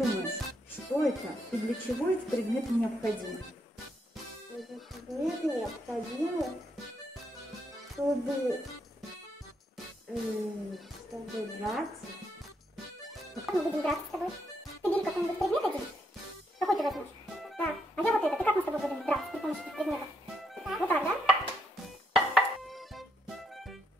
думаешь, что это и для чего эти предметы необходимы? Эти предметы необходимы, чтобы, чтобы драться. Как мы будем драться с тобой? Ты бери какой-нибудь предмет один. Какой ты возьмешь? Да. А я вот это. Ты как мы с тобой будем драться при помощи этих предметов?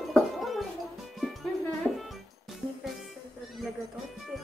Угу. Мне кажется, для готовки.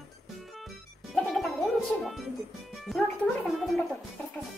Для приготовления чего? Ну а каким образом мы будем готовить? Расскажи.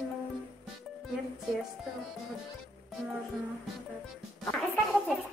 Ну, нет теста, вот, нужно вот так. А, расскажи рецепт.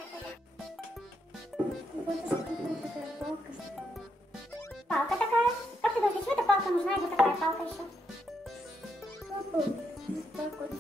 Палка, такая. Как ты думаешь, для чего эта палка нужна и вот такая палка еще? вот так вот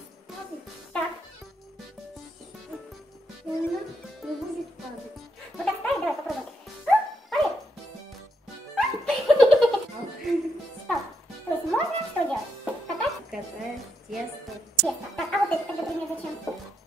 Катать тесто. тесто. А вот это предмет зачем?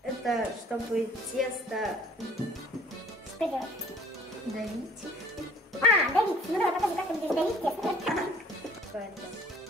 Это чтобы тесто Что делать? давить. А, давить. Ну давай, покажи, как ты будешь давить тесто. Какая-то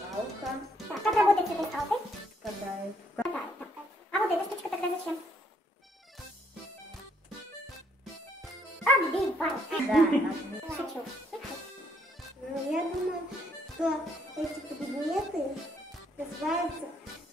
палка Так, как работает с этой палкой? Катает. Так. А вот эта штучка тогда зачем? Отбивать. Да, Шучу. Ну, я думаю, что эти предметы называются,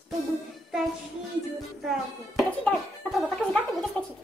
чтобы точить вот так вот Точить, давай, попробуй, покажи, как ты будешь точить.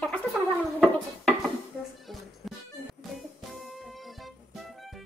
Так, а что самое главное будем точить? доску.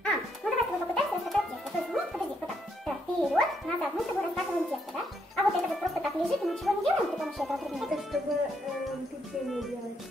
А, ну давай с тобой попытаемся раскатать тесто. То есть мы, подожди, вот так. Так, вперед, назад, мы с тобой раскатываем тесто, да? А вот это вот просто так лежит, и ничего не делаем при помощи этого предмета. Это чтобы э, печенье делать.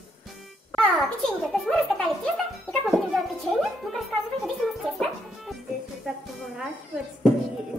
А, печенье. То есть мы раскатали тесто, и как мы будем делать печенье? Ну-ка рассказывай, здесь у нас тесто. Здесь вот так поворачивать, и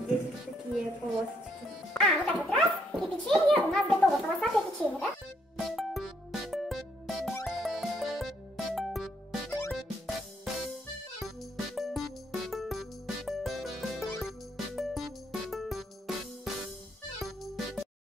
такие полосочки. А, вот так вот раз, и печенье у нас готово?